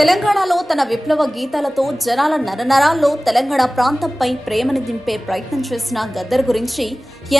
తెలంగాణలో తన విప్లవ గీతాలతో జనాల నరనరాల్లో తెలంగాణ ప్రాంతంపై ప్రేమని దింపే ప్రయత్నం చేసిన గద్దర్ గురించి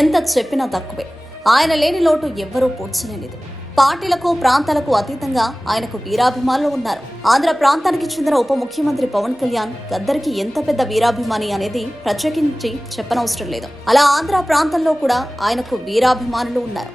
ఎంత చెప్పినా తక్కువే. ఆయన లేని లోటు ఎవ్వరూ పూడ్చలేనిది. పార్టీలకు ప్రాంతాలకు అతీతంగా ఆయనకు వీరాభిమానులు ఉన్నారు. ఆంధ్ర ప్రాంతానికి చెందిన ఉప ముఖ్యమంత్రి పవన్ కళ్యాణ్ గద్దర్కి ఎంత పెద్ద వీరాభిమాని అనేది ప్రత్యేకించి చెప్పనవసరం లేదు. అలా ఆంధ్ర ప్రాంతంలో కూడా ఆయనకు వీరాభిమానులు ఉన్నారు.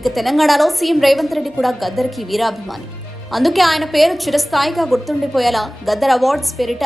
ఇక తెలంగాణలో సీఎం రేవంత్ రెడ్డి కూడా గద్దర్కి వీరాభిమాని. అందుకే ఆయన పేరు చిరస్థాయిగా గుర్తుండిపోయేలా గద్దర్ అవార్డ్స్ పేరిట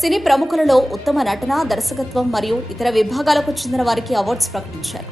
సినీ ప్రముఖులలో ఉత్తమ నటన దర్శకత్వం మరియు ఇతర విభాగాలకు చెందిన వారికి అవార్డ్స్ ప్రకటించారు.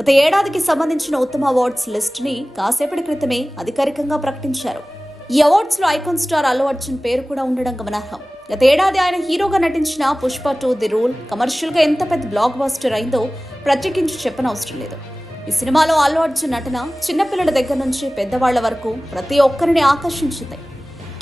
గత ఏడాదికి సంబంధించిన ఉత్తమ అవార్డ్స్ లిస్ట్ని కాసేపటి క్రితమే అధికారికంగా ప్రకటించారు. ఈ అవార్డ్స్లో ఐకాన్ స్టార్ అల్లు అర్జున్ పేరు కూడా ఉండడం గమనార్హం. గత ఏడాది ఆయన హీరోగా నటించిన పుష్ప టూ ది రూల్ కమర్షియల్గా ఎంత పెద్ద బ్లాక్ బాస్టర్ అయిందో ప్రత్యేకించి చెప్పనవసరం లేదు. ఈ సినిమాలో అల్లు అర్జున్ నటన చిన్నపిల్లల దగ్గర నుంచి పెద్దవాళ్ళ వరకు ప్రతి ఒక్కరిని ఆకర్షించింది.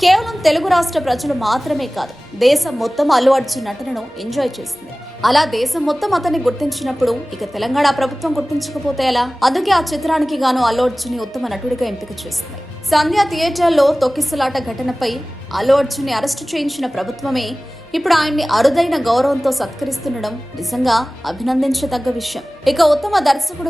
కేవలం తెలుగు రాష్ట్ర ప్రజలు మాత్రమే కాదు దేశం మొత్తం అల్లు అర్జున్ నటనను ఎంజాయ్ చేసింది. అలా దేశం మొత్తం అతన్ని గుర్తించినప్పుడు ఇక తెలంగాణ ప్రభుత్వం గుర్తించకపోతే ఎలా? అందుకే ఆ చిత్రానికి గాను అల్లు అర్జున్ ఉత్తమ నటుడిగా ఎంపిక చేసింది. సంధ్య థియేటర్లో తొక్కిసలాట ఘటనపై అల్లు అర్జున్ని అరెస్టు చేయించిన ప్రభుత్వమే ఇప్పుడు ఆయన్ని అరుదైన గౌరవంతో సత్కరిస్తుండడం నిజంగా అభినందించదగ్గ విషయం. ఇక ఉత్తమ దర్శకుడు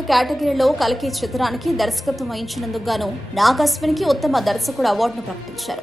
కేటగిరీలో కలికి చిత్రానికి దర్శకత్వం వహించినందుకు గాను నాగ్ ఉత్తమ దర్శకుడు అవార్డును ప్రకటించారు.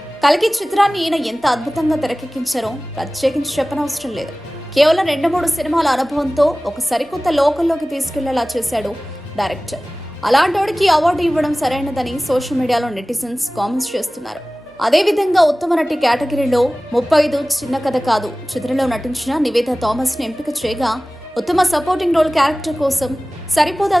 కలికి చిత్రాన్ని ఈయన ఎంత అద్భుతంగా తెరకెక్కించారో ప్రత్యేకించి చెప్పనవసరం లేదు. కేవలం రెండు మూడు సినిమాల అనుభవంతో ఒక సరికొత్త లోకంలోకి తీసుకెళ్ళేలా చేశాడు డైరెక్టర్. అలాంటోడికి అవార్డు ఇవ్వడం సరైనదని సోషల్ మీడియాలో నెటిజన్స్ కామెంట్స్ చేస్తున్నారు. అదేవిధంగా ఉత్తమ నటి కేటగిరీలో ముప్పై ఐదు చిన్న కథ కాదు. చిత్రంలో నటించిన నివేద థామస్ని ఎంపిక చేయగా ఉత్తమ సపోర్టింగ్ రోల్ క్యారెక్టర్ కోసం సరిపోదా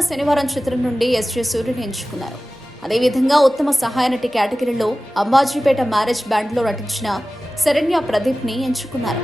శనివారం చిత్రం నుండి ఎస్జే సూర్యుని ఎంచుకున్నారు. అదేవిధంగా ఉత్తమ సహాయ నటి కేటగిరీలో అంబాజీపేట మ్యారేజ్ బ్యాండ్లో నటించిన శరణ్య ప్రదీప్ని ఎంచుకున్నారు.